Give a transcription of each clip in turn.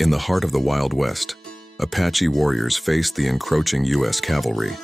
In the heart of the Wild West, Apache warriors faced the encroaching U.S. cavalry.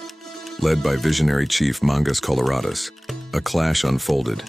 Led by visionary chief Mangas Coloradas, a clash unfolded,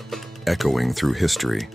echoing through history.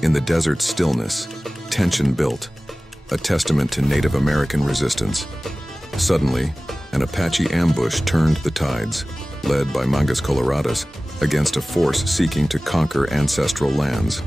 In the desert's stillness, tension built, a testament to Native American resistance. Suddenly, an Apache ambush turned the tides, led by Mangas Coloradas, against a force seeking to conquer ancestral lands.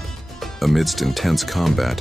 Amidst intense combat,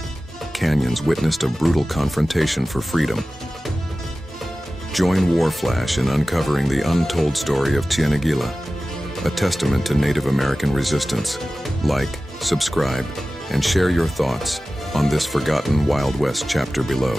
Canyons witnessed a brutal confrontation for freedom. Join Warflash in uncovering the untold story of Cieneguilla, a testament to Native American resistance. Like, subscribe, and share your thoughts on this forgotten Wild West chapter below.